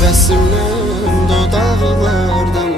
Tebessümle dudaklardan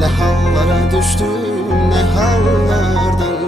Ne hallara düştüm ne hallardan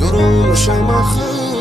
Yorulmuşam axı